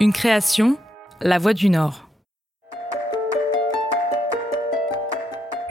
Une création, La Voix du Nord.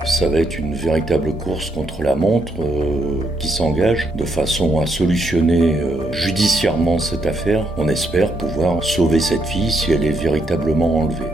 Ça va être une véritable course contre la montre euh, qui s'engage de façon à solutionner euh, judiciairement cette affaire. On espère pouvoir sauver cette fille si elle est véritablement enlevée.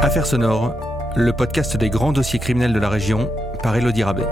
Affaire sonore, le podcast des grands dossiers criminels de la région par Elodie Rabet.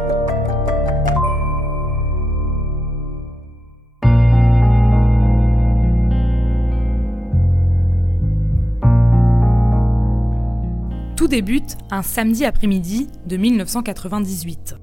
Débute un samedi après-midi de 1998.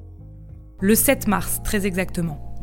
Le 7 mars, très exactement.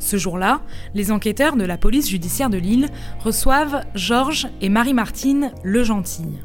Ce jour-là, les enquêteurs de la police judiciaire de Lille reçoivent Georges et Marie-Martine Le Gentil,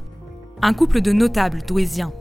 un couple de notables douésiens.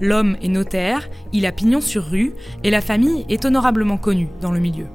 L'homme est notaire, il a pignon sur rue et la famille est honorablement connue dans le milieu.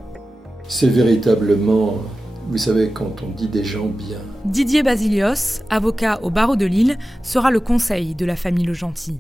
C'est véritablement vous savez, quand on dit des gens bien. Didier Basilios, avocat au barreau de Lille, sera le conseil de la famille Le Gentil.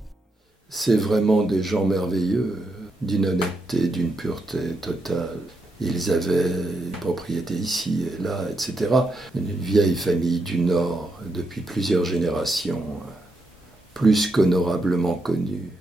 C'est vraiment des gens merveilleux, d'une honnêteté, d'une pureté totale. Ils avaient une propriété ici et là, etc. Une vieille famille du Nord, depuis plusieurs générations, plus qu'honorablement connue.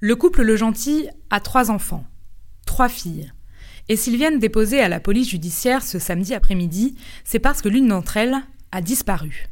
Le couple Le Gentil a trois enfants, trois filles. Et s'ils viennent déposer à la police judiciaire ce samedi après-midi, c'est parce que l'une d'entre elles a disparu.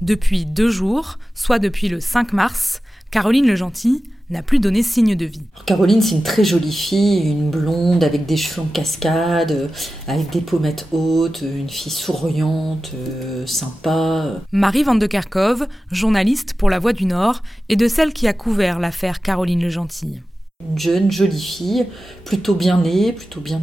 Depuis deux jours, soit depuis le 5 mars, Caroline Le Gentil n'a plus donné signe de vie. Caroline, c'est une très jolie fille, une blonde avec des cheveux en cascade, euh, avec des pommettes hautes, une fille souriante, euh, sympa. Marie Van de Kerkhove, journaliste pour La Voix du Nord, est de celle qui a couvert l'affaire Caroline Le Gentil. Une jeune, jolie fille, plutôt bien née, plutôt bien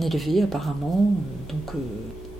élevée apparemment. Donc euh,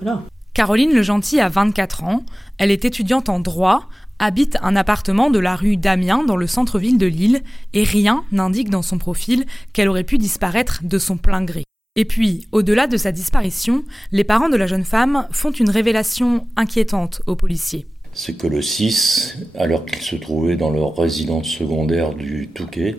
voilà. Caroline Le Gentil a 24 ans, elle est étudiante en droit, habite un appartement de la rue d'Amiens dans le centre-ville de Lille et rien n'indique dans son profil qu'elle aurait pu disparaître de son plein gré. Et puis, au-delà de sa disparition, les parents de la jeune femme font une révélation inquiétante aux policiers. C'est que le 6, alors qu'ils se trouvaient dans leur résidence secondaire du Touquet,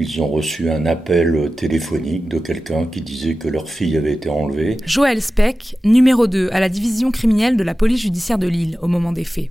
ils ont reçu un appel téléphonique de quelqu'un qui disait que leur fille avait été enlevée. Joël Speck, numéro 2 à la division criminelle de la police judiciaire de Lille au moment des faits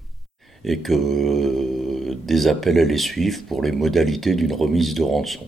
et que euh, des appels allaient suivre pour les modalités d'une remise de rançon.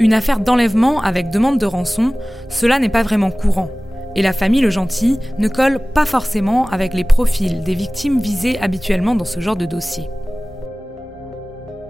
Une affaire d'enlèvement avec demande de rançon, cela n'est pas vraiment courant. Et la famille Le Gentil ne colle pas forcément avec les profils des victimes visées habituellement dans ce genre de dossier.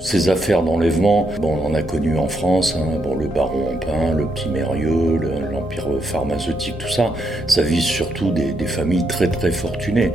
Ces affaires d'enlèvement, bon, on en a connu en France, hein, le baron Pain, le petit Mérieux, l'empire pharmaceutique, tout ça, ça vise surtout des, familles très très fortunées.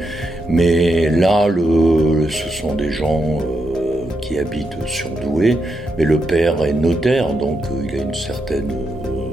Mais là, ce sont des gens euh, qui habitent sur Douai, mais le père est notaire, donc euh, il a une certaine euh,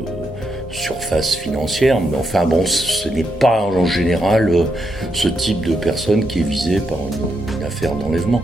surface financière. Mais enfin bon, ce n'est pas en général euh, ce type de personne qui est visée par une, affaire d'enlèvement.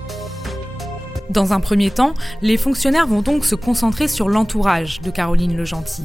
Dans un premier temps, les fonctionnaires vont donc se concentrer sur l'entourage de Caroline Le Gentil.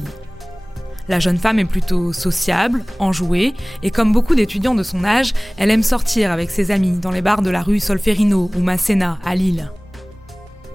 La jeune femme est plutôt sociable, enjouée, et comme beaucoup d'étudiants de son âge, elle aime sortir avec ses amis dans les bars de la rue Solferino ou Masséna à Lille.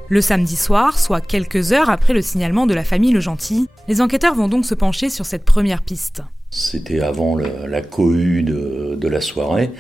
Le samedi soir, soit quelques heures après le signalement de la famille Le Gentil, les enquêteurs vont donc se pencher sur cette première piste. C'était avant la, cohue de, la soirée.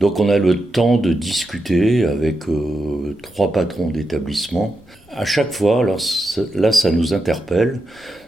Donc on a le temps de discuter avec euh, trois patrons d'établissement. À chaque fois, là ça nous interpelle,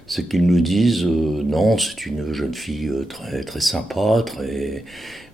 c'est qu'ils nous disent euh, non, c'est une jeune fille euh, très très sympa, très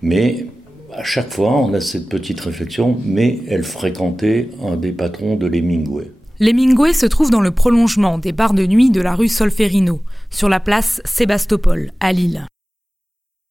mais à chaque fois on a cette petite réflexion, mais elle fréquentait un des patrons de l'Hemingway. L'Hemingway se trouve dans le prolongement des bars de nuit de la rue Solferino, sur la place Sébastopol, à Lille.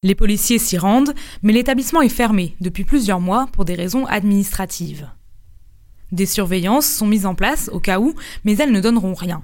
Les policiers s'y rendent, mais l'établissement est fermé depuis plusieurs mois pour des raisons administratives. Des surveillances sont mises en place au cas où, mais elles ne donneront rien.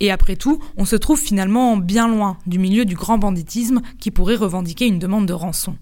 Et après tout, on se trouve finalement bien loin du milieu du grand banditisme qui pourrait revendiquer une demande de rançon.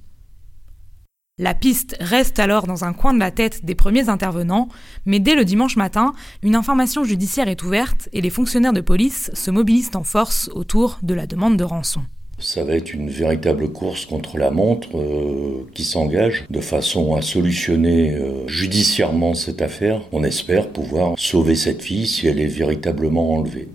La piste reste alors dans un coin de la tête des premiers intervenants, mais dès le dimanche matin, une information judiciaire est ouverte et les fonctionnaires de police se mobilisent en force autour de la demande de rançon. Ça va être une véritable course contre la montre euh, qui s'engage de façon à solutionner euh, judiciairement cette affaire. On espère pouvoir sauver cette fille si elle est véritablement enlevée.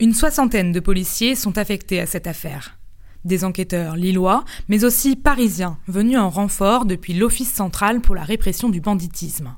Une soixantaine de policiers sont affectés à cette affaire. Des enquêteurs lillois, mais aussi parisiens, venus en renfort depuis l'Office central pour la répression du banditisme.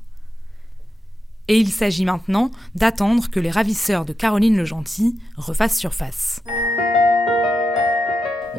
Et il s'agit maintenant d'attendre que les ravisseurs de Caroline le Gentil refassent surface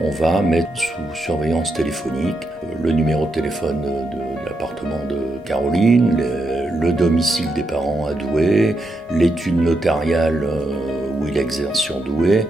on va mettre sous surveillance téléphonique le numéro de téléphone de, l'appartement de Caroline, le, domicile des parents à Douai, l'étude notariale euh, où il exerce sur Douai,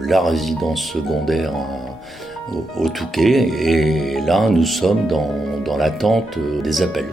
la résidence secondaire au, Touquet, et là nous sommes dans, l'attente des appels.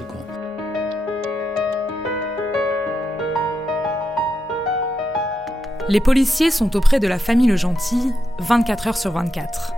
Les policiers sont auprès de la famille Le Gentil 24 heures sur 24.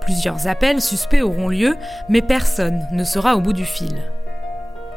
Plusieurs appels suspects auront lieu, mais personne ne sera au bout du fil.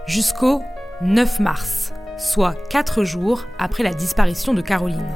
Jusqu'au 9 mars, soit 4 jours après la disparition de Caroline.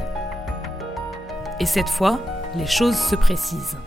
Et cette fois, les choses se précisent.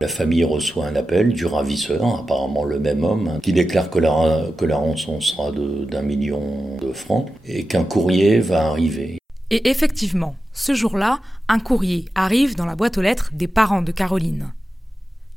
La famille reçoit un appel du ravisseur, apparemment le même homme, hein, qui déclare que la, que la rançon sera d'un million de francs et qu'un courrier va arriver. Et effectivement, ce jour-là, un courrier arrive dans la boîte aux lettres des parents de Caroline.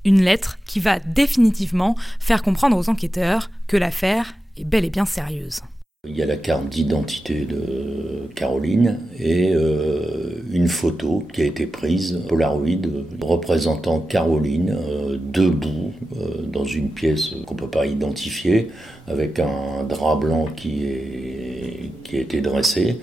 Une lettre qui va définitivement faire comprendre aux enquêteurs que l'affaire est bel et bien sérieuse. Il y a la carte d'identité de Caroline et euh, une photo qui a été prise, Polaroid, représentant Caroline euh, debout euh, dans une pièce qu'on ne peut pas identifier, avec un drap blanc qui, est, qui a été dressé.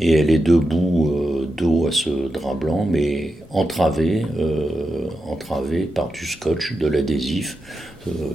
Et elle est debout dos à ce drap blanc, mais entravée, entravée par du scotch, de l'adhésif,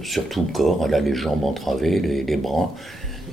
sur tout le corps. Elle a les jambes entravées, les, les bras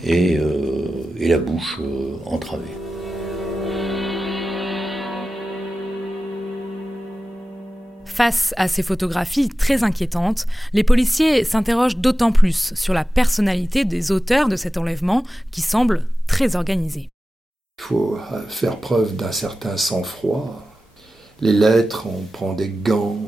et, euh, et la bouche euh, entravée. Face à ces photographies très inquiétantes, les policiers s'interrogent d'autant plus sur la personnalité des auteurs de cet enlèvement qui semble très organisé. Il faut euh, faire preuve d'un certain sang-froid. Les lettres, on prend des gants,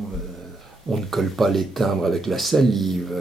on ne colle pas les timbres avec la salive.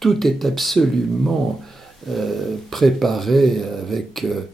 Tout est absolument euh, préparé avec euh,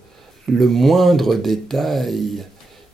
le moindre détail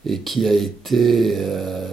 et qui a été euh,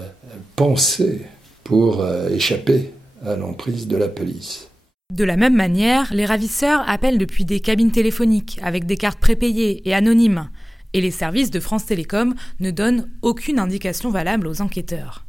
pensé pour échapper à l'emprise de la police. De la même manière, les ravisseurs appellent depuis des cabines téléphoniques avec des cartes prépayées et anonymes, et les services de France Télécom ne donnent aucune indication valable aux enquêteurs.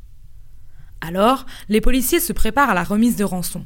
Alors, les policiers se préparent à la remise de rançon,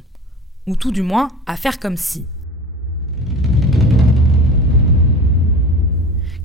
ou tout du moins à faire comme si.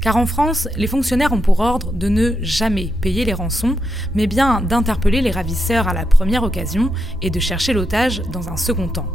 Car en France, les fonctionnaires ont pour ordre de ne jamais payer les rançons, mais bien d'interpeller les ravisseurs à la première occasion et de chercher l'otage dans un second temps.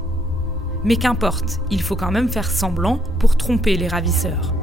Mais qu'importe, il faut quand même faire semblant pour tromper les ravisseurs.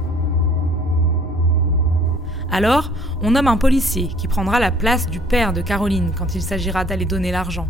Alors, on nomme un policier qui prendra la place du père de Caroline quand il s'agira d'aller donner l'argent.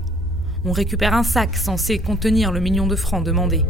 On récupère un sac censé contenir le million de francs demandé.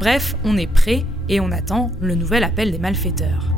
Bref, on est prêt et on attend le nouvel appel des malfaiteurs.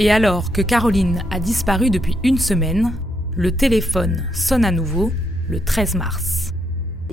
Et alors que Caroline a disparu depuis une semaine, le téléphone sonne à nouveau le 13 mars.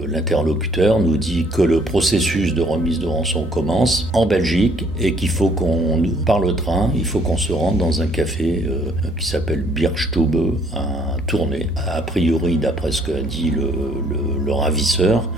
L'interlocuteur nous dit que le processus de remise de rançon commence en Belgique et qu'il faut qu'on, par le train, il faut qu'on se rende dans un café euh, qui s'appelle Birchtube à Tournai. A priori, d'après ce qu'a dit le ravisseur,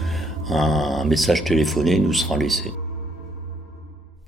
un message téléphoné nous sera laissé.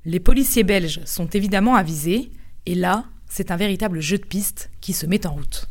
Les policiers belges sont évidemment avisés, et là, c'est un véritable jeu de piste qui se met en route.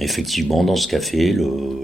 Effectivement, dans ce café,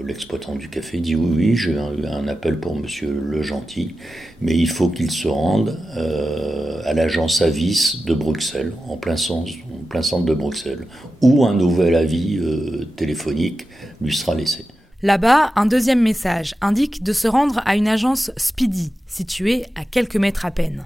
l'exploitant du café dit oui, oui, j'ai eu un, appel pour Monsieur Le Gentil, mais il faut qu'il se rende euh, à l'agence Avis de Bruxelles, en plein, sens, en plein centre de Bruxelles, où un nouvel avis euh, téléphonique lui sera laissé. Là-bas, un deuxième message indique de se rendre à une agence Speedy, située à quelques mètres à peine.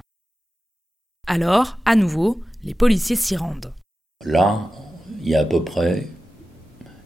Alors, à nouveau, les policiers s'y rendent. Là, il y a à peu près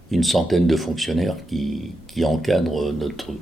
une centaine de fonctionnaires qui, encadrent notre,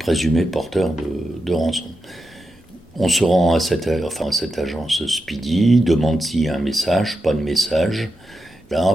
présumé porteur de, rançon. On se rend à cette, à cette agence Speedy, demande s'il y a un message, pas de message.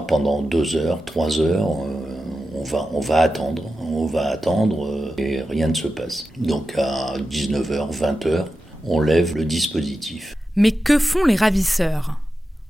Pendant deux heures, trois heures, on va, on va attendre, on va attendre et rien ne se passe. Donc à 19h, 20h, on lève le dispositif. Mais que font les ravisseurs?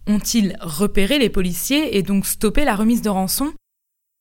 Ont-ils repéré les policiers et donc stoppé la remise de rançon?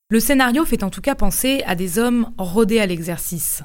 Le scénario fait en tout cas penser à des hommes rodés à l'exercice.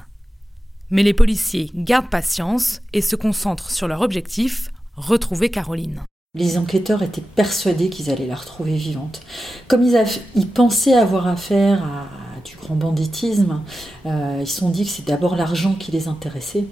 Mais les policiers gardent patience et se concentrent sur leur objectif, retrouver Caroline. Les enquêteurs étaient persuadés qu'ils allaient la retrouver vivante. Comme ils, pensaient avoir affaire à, du grand banditisme, euh, ils se sont dit que c'est d'abord l'argent qui les intéressait,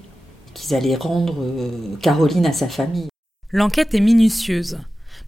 qu'ils allaient rendre euh, Caroline à sa famille. L'enquête est minutieuse.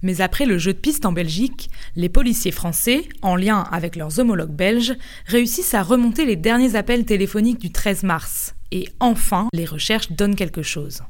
Mais après le jeu de piste en Belgique, les policiers français, en lien avec leurs homologues belges, réussissent à remonter les derniers appels téléphoniques du 13 mars. Et enfin, les recherches donnent quelque chose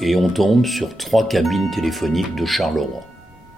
et on tombe sur trois cabines téléphoniques de Charleroi.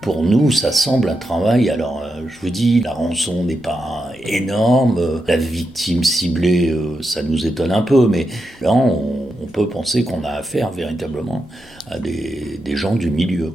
Pour nous, ça semble un travail. Alors, euh, je vous dis, la rançon n'est pas énorme. La victime ciblée, euh, ça nous étonne un peu. Mais là, on, peut penser qu'on a affaire véritablement à des, gens du milieu.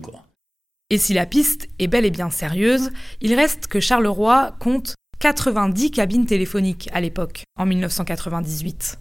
Et si la piste est bel et bien sérieuse, il reste que Charleroi compte 90 cabines téléphoniques à l'époque, en 1998.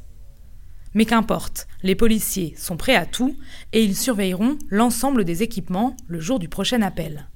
Mais qu'importe, les policiers sont prêts à tout et ils surveilleront l'ensemble des équipements le jour du prochain appel.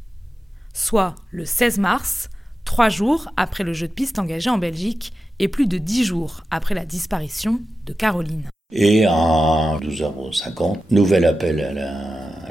Soit le 16 mars, trois jours après le jeu de piste engagé en Belgique et plus de dix jours après la disparition de Caroline. Et à 12h50, nouvel appel à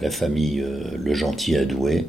la, famille euh, Le Gentil Adoué.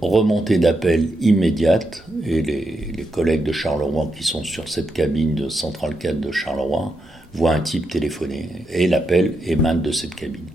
Remontée d'appel immédiate et les, les collègues de Charleroi qui sont sur cette cabine de Centrale 4 de Charleroi voit un type téléphoner et l'appel émane de cette cabine.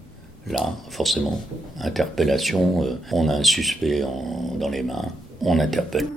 Là, forcément, interpellation, euh, on a un suspect dans les mains, on interpelle.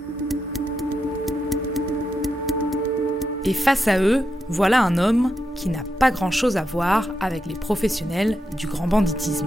Et face à eux, voilà un homme qui n'a pas grand-chose à voir avec les professionnels du grand banditisme.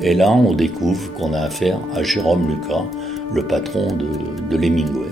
Et là, on découvre qu'on a affaire à Jérôme Lucas, le patron de, de l'Hemingway.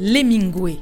L'Hemingway,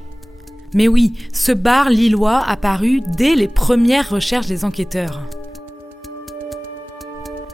mais oui, ce bar lillois apparu dès les premières recherches des enquêteurs.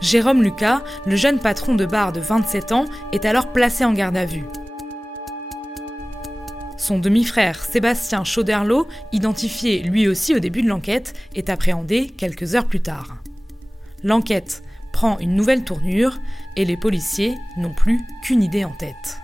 Jérôme Lucas, le jeune patron de bar de 27 ans, est alors placé en garde à vue. Son demi-frère Sébastien Chauderlot, identifié lui aussi au début de l'enquête, est appréhendé quelques heures plus tard. L'enquête prend une nouvelle tournure et les policiers n'ont plus qu'une idée en tête.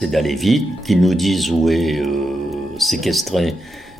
C'est d'aller vite, qu'ils nous disent où est euh, séquestrer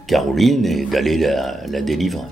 Caroline et d'aller la, délivrer.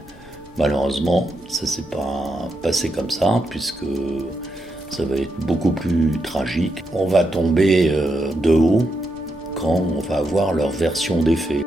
Malheureusement, ça s'est pas passé comme ça, puisque ça va être beaucoup plus tragique. On va tomber euh, de haut quand on va avoir leur version des faits.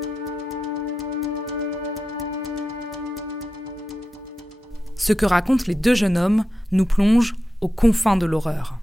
Ce que racontent les deux jeunes hommes nous plonge aux confins de l'horreur.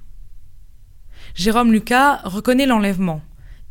Jérôme Lucas reconnaît l'enlèvement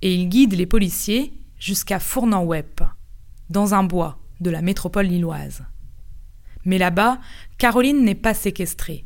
et il guide les policiers jusqu'à Fournan-Wep, dans un bois de la métropole lilloise. Mais là-bas, Caroline n'est pas séquestrée.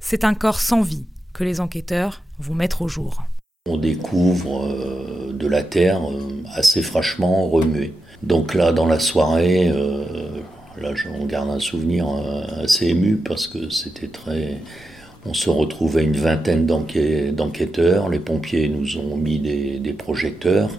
C'est un corps sans vie que les enquêteurs vont mettre au jour. On découvre euh, de la terre euh, assez fraîchement remuée. Donc là, dans la soirée, euh, là, j'en garde un souvenir assez ému parce que c'était très. On se retrouvait une vingtaine d'enquêteurs. Les pompiers nous ont mis des projecteurs.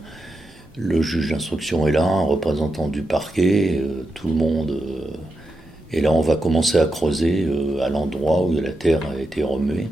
Le juge d'instruction est là, un représentant du parquet, euh, tout le monde. Euh, et là, on va commencer à creuser euh, à l'endroit où la terre a été remuée.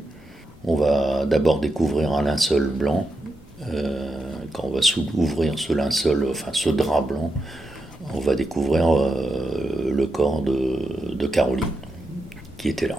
On va d'abord découvrir un linceul blanc. quand on va ouvrir ce linceul, enfin ce drap blanc, on va découvrir le corps de Caroline qui était là.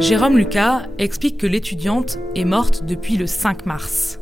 Jérôme Lucas explique que l'étudiante est morte depuis le 5 mars,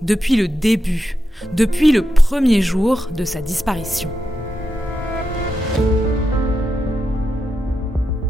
depuis le début, depuis le premier jour de sa disparition.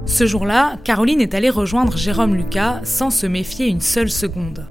Ce jour-là, Caroline est allée rejoindre Jérôme Lucas sans se méfier une seule seconde.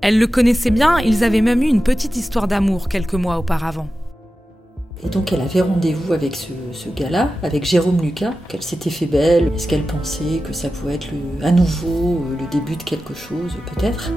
Elle le connaissait bien, ils avaient même eu une petite histoire d'amour quelques mois auparavant. Et donc elle avait rendez-vous avec ce, gars-là, avec Jérôme Lucas, qu'elle s'était fait belle, est-ce qu'elle pensait que ça pouvait être à nouveau euh, le début de quelque chose, peut-être.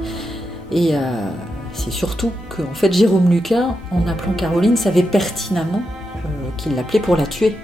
Et, euh, C'est surtout que en fait, Jérôme Lucas, en appelant Caroline, savait pertinemment qu'il l'appelait pour la tuer.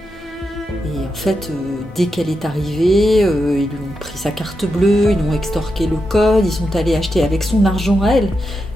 Et en fait, euh, dès qu'elle est arrivée, euh, ils lui ont pris sa carte bleue, ils lui ont extorqué le code, ils sont allés acheter avec son argent à elle,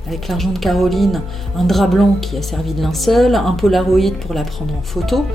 avec l'argent de Caroline, un drap blanc qui a servi de linceul, un polaroid pour la prendre en photo.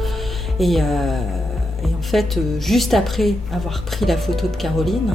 Et, euh, en fait, juste après avoir pris la photo de Caroline,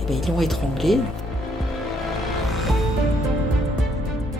eh ben, ils l'ont étranglée.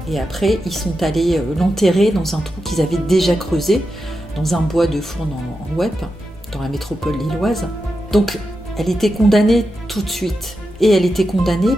Et après, ils sont allés l'enterrer dans un trou qu'ils avaient déjà creusé, dans un bois de fourne en, en web dans la métropole lilloise. Donc elle était condamnée tout de suite. Et elle était condamnée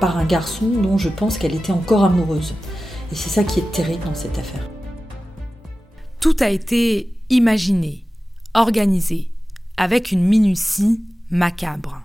par un garçon dont je pense qu'elle était encore amoureuse. Et c'est ça qui est terrible dans cette affaire. Tout a été imaginé, organisé, avec une minutie macabre.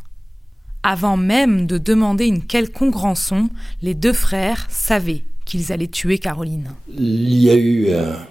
Avant même de demander une quelconque rançon, les deux frères savaient qu'ils allaient tuer Caroline. Il y a eu un,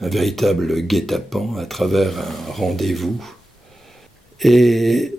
un véritable guet-apens à travers un rendez-vous. Et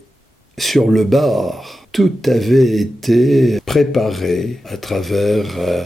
sur le bar, tout avait été préparé à travers euh,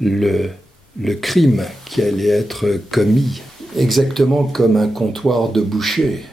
le, le crime qui allait être commis, exactement comme un comptoir de boucher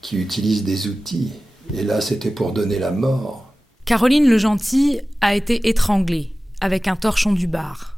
qui utilise des outils. Et là, c'était pour donner la mort. Caroline le Gentil a été étranglée avec un torchon du bar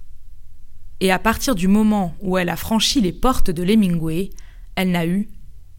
et à partir du moment où elle a franchi les portes de l'Hemingway, elle n'a eu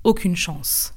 aucune chance.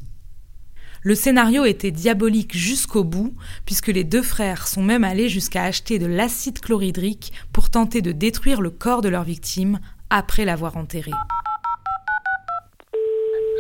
Le scénario était diabolique jusqu'au bout, puisque les deux frères sont même allés jusqu'à acheter de l'acide chlorhydrique pour tenter de détruire le corps de leur victime après l'avoir enterré.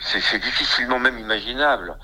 C'est difficilement même imaginable.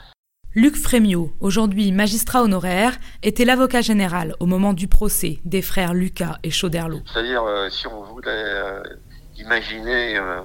Luc Frémiot, aujourd'hui magistrat honoraire, était l'avocat général au moment du procès des frères Lucas et Chauderlot. C'est-à-dire, euh, si on voulait euh, imaginer euh,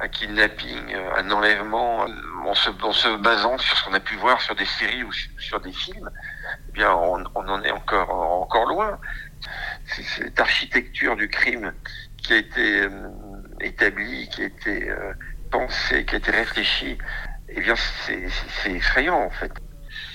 un kidnapping, un enlèvement, en se, basant sur ce qu'on a pu voir sur des séries ou sur des films, eh bien, on, on en est encore, encore loin. C'est cette architecture du crime qui a été établie, qui a été pensée, qui a été réfléchie eh bien, c'est effrayant, en fait.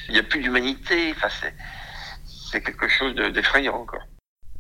Il n'y a plus d'humanité, enfin, c'est quelque chose d'effrayant encore.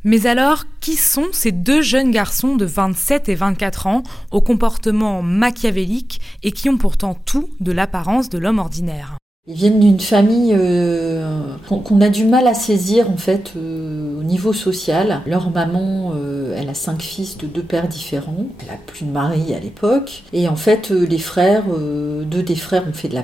Mais alors, qui sont ces deux jeunes garçons de 27 et 24 ans au comportement machiavélique et qui ont pourtant tout de l'apparence de l'homme ordinaire? Ils viennent d'une famille euh, qu'on a du mal à saisir en fait euh, au niveau social. Leur maman, euh, elle a cinq fils de deux pères différents. Elle a plus de mari à l'époque. Et en fait, les frères, deux des frères ont fait de la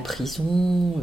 prison.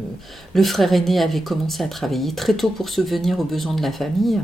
le frère aîné avait commencé à travailler très tôt pour se venir aux besoins de la famille.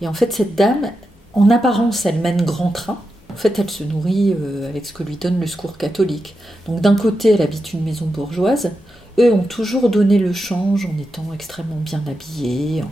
Et en fait, cette dame, en apparence, elle mène grand train. En fait, elle se nourrit avec ce que lui donne le secours catholique. Donc d'un côté, elle habite une maison bourgeoise eux ont toujours donné le change en étant extrêmement bien habillés,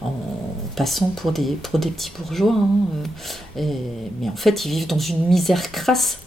en, passant pour des, pour des petits bourgeois. Hein, euh, mais en fait, ils vivent dans une misère crasse,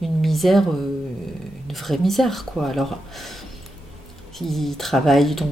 une misère, euh, une vraie misère, quoi. Alors, ils travaillent dans,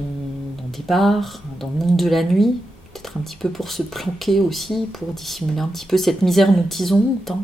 des bars, dans le monde de la nuit, peut-être un petit peu pour se planquer aussi, pour dissimuler un petit peu cette misère dont ils ont honte, hein,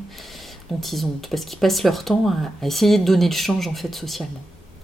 dont ils ont honte, parce qu'ils passent leur temps à, à essayer de donner le change en fait socialement.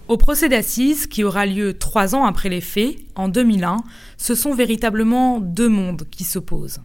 Au procès d'assises, qui aura lieu trois ans après les faits, en 2001, ce sont véritablement deux mondes qui s'opposent.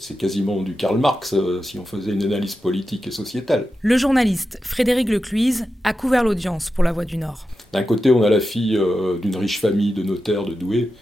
C'est quasiment du Karl Marx euh, si on faisait une analyse politique et sociétale. Le journaliste Frédéric Lecluise a couvert l'audience pour La Voix du Nord. D'un côté, on a la fille euh, d'une riche famille de notaires de Douai,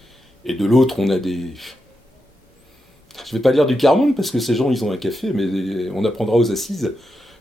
et de l'autre, on a des. Je ne vais pas dire du quart-monde parce que ces gens, ils ont un café, mais on apprendra aux assises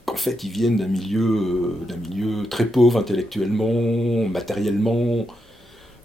qu'en fait ils viennent d'un milieu, euh, d'un milieu très pauvre intellectuellement, matériellement.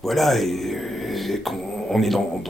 Voilà, et, qu'on est dans,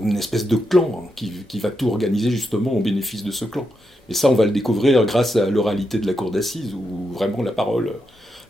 une espèce de clan hein, qui, qui, va tout organiser justement au bénéfice de ce clan. Et ça, on va le découvrir grâce à l'oralité de la cour d'assises, où vraiment la parole,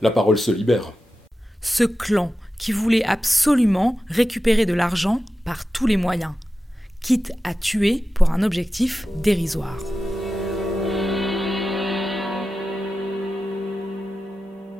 la parole se libère. Ce clan qui voulait absolument récupérer de l'argent par tous les moyens, quitte à tuer pour un objectif dérisoire.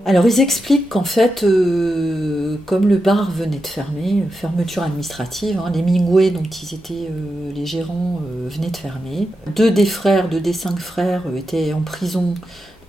Alors ils expliquent qu'en fait, euh, comme le bar venait de fermer, euh, fermeture administrative, hein, les Mingway dont ils étaient euh, les gérants venaient de fermer. Deux des frères, deux des cinq frères étaient en prison.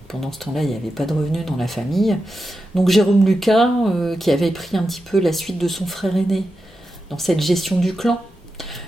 Pendant ce temps-là, il n'y avait pas de revenus dans la famille. Donc Jérôme Lucas, qui avait pris un petit peu la suite de son frère aîné dans cette gestion du clan,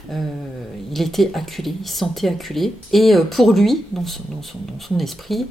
il était acculé, il se sentait acculé. Et pour lui, dans son, esprit,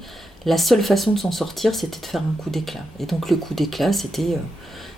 la seule façon de s'en sortir, c'était de faire un coup d'éclat. Et donc le coup d'éclat, c'était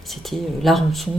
c'était la rançon,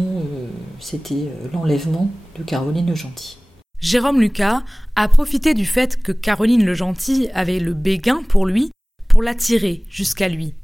c'était l'enlèvement de Caroline le Gentil. Jérôme Lucas a profité du fait que Caroline le Gentil avait le béguin pour lui pour l'attirer jusqu'à lui.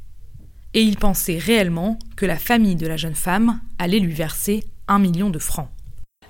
Et il pensait réellement que la famille de la jeune femme allait lui verser un million de francs.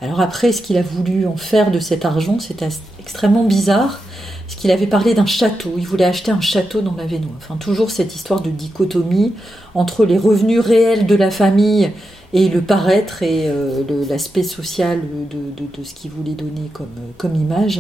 Alors après, ce qu'il a voulu en faire de cet argent, c'était extrêmement bizarre. Ce qu'il avait parlé d'un château, il voulait acheter un château dans la Vénois. Enfin, toujours cette histoire de dichotomie entre les revenus réels de la famille et le paraître et euh, l'aspect social de, ce qu'il voulait donner comme, comme image.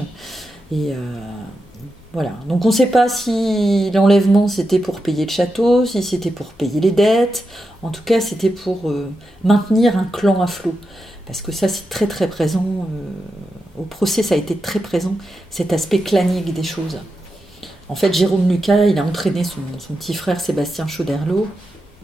Et euh, voilà. Donc on ne sait pas si l'enlèvement c'était pour payer le château, si c'était pour payer les dettes. En tout cas, c'était pour euh, maintenir un clan à flot. Parce que ça, c'est très très présent. au procès, ça a été très présent, cet aspect clanique des choses. En fait, Jérôme Lucas, il a entraîné son, petit frère Sébastien Chauderlot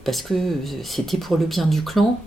parce que c'était pour le bien du clan.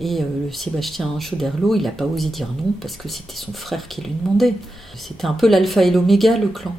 Et euh, le Sébastien Chauderlot, il n'a pas osé dire non parce que c'était son frère qui lui demandait. C'était un peu l'alpha et l'oméga, le clan.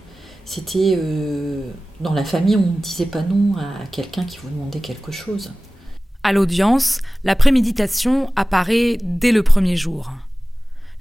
C'était euh, dans la famille, on ne disait pas non à quelqu'un qui vous demandait quelque chose. À l'audience, la préméditation apparaît dès le premier jour.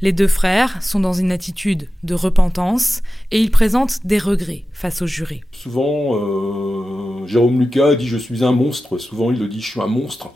Les deux frères sont dans une attitude de repentance et ils présentent des regrets face au juré. Souvent, euh, Jérôme Lucas dit je suis un monstre. Souvent, il le dit je suis un monstre.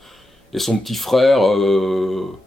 Et son petit frère, euh,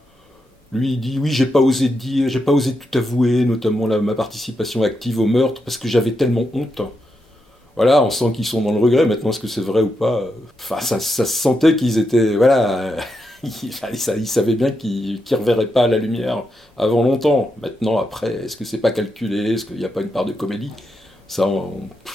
lui, dit oui, j'ai pas osé dire, j'ai pas osé tout avouer, notamment ma participation active au meurtre, parce que j'avais tellement honte. Voilà, on sent qu'ils sont dans le regret. Maintenant, est-ce que c'est vrai ou pas Enfin, ça, se sentait qu'ils étaient, voilà, ils, savaient bien qu'ils ne reverraient pas la lumière avant longtemps. Maintenant, après, est-ce que c'est pas calculé? Est-ce qu'il n'y a pas une part de comédie? Ça,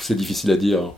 c'est difficile à dire.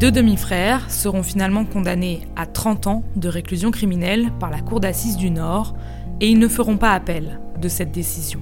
Deux demi-frères seront finalement condamnés à 30 ans de réclusion criminelle par la Cour d'assises du Nord et ils ne feront pas appel de cette décision.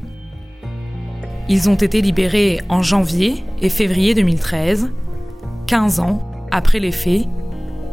Ils ont été libérés en janvier et février 2013, 15 ans après les faits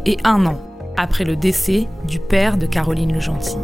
et un an après le décès du père de Caroline le Gentil.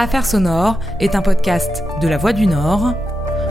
Affaires sonores est un podcast de La Voix du Nord,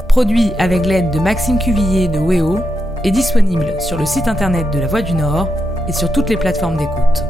produit avec l'aide de Maxime Cuvillier de WEO et disponible sur le site internet de La Voix du Nord et sur toutes les plateformes d'écoute.